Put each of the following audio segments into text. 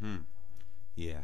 Hmm. Yeah.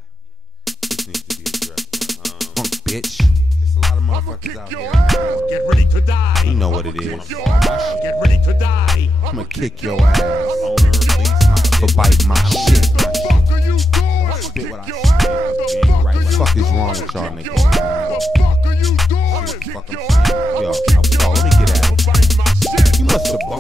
This needs to be addressed. Um, Punk bitch. there's a lot of I'ma motherfuckers kick out your here. ass. Get ready to die. You know what I'ma it kick is. your ass. Get ready to die. I'ma kick your ass Owner, lease my for shit. biting my shit. The fuck are you doing? Spit Kick what I your spit. ass. The fuck right. are you Fuck is wrong with y'all niggas?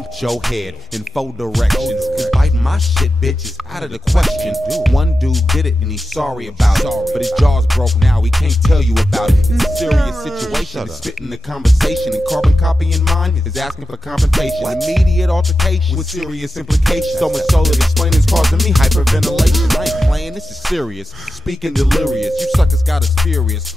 You must have bumped your head in four directions. Cause biting my shit, bitch, is out of the question. One dude did it and he's sorry about it. But his jaw's broke now, he can't tell you about it. It's a serious situation. He's spitting the conversation and carbon copying is asking for confrontation. Immediate altercation with serious implications. So much so that explaining's causing me hyperventilation. I ain't playing, this is serious. Speaking delirious. You suckers got us furious.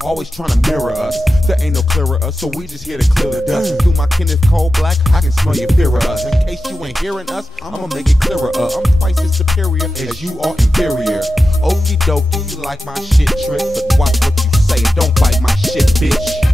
Always trying to mirror us. There ain't no clearer us, so we just here to clear the dust. Through my Kenneth Cole black, I can smell your fear of us. In case you ain't hearing us, I'ma make it clearer. Uh, I'm twice as superior as you are inferior. Okie dokie, you like my shit trick, but watch what you say and don't bite my shit, bitch.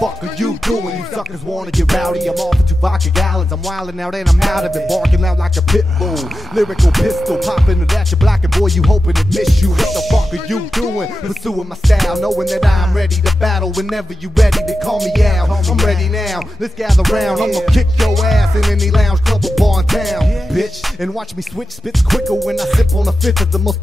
Fuck are you doing? You suckers wanna get rowdy. I'm off for two vodka gallons. I'm wildin' out and I'm out of it. Barking out like a pit bull. Lyrical pistol popping it at you black and boy, you hoping it miss you. What the fuck are you doing? Pursuing my style, knowing that I'm ready to battle whenever you ready to call me out. I'm ready now. Let's gather round. I'm gonna kick your ass in any lounge club or bar in town, bitch. And watch me switch spits quicker when I sip on a fifth of the most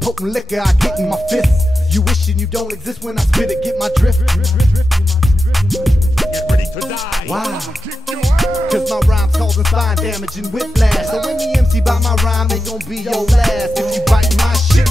potent liquor I get in my fist. You wishing you don't exist when I spit it, get my drift. Get ready to die. Wow. I'ma kick your ass. Cause my rhymes causing spine damage and whiplash. So any MC by my rhyme, they gon' be your last. If you bite my shit,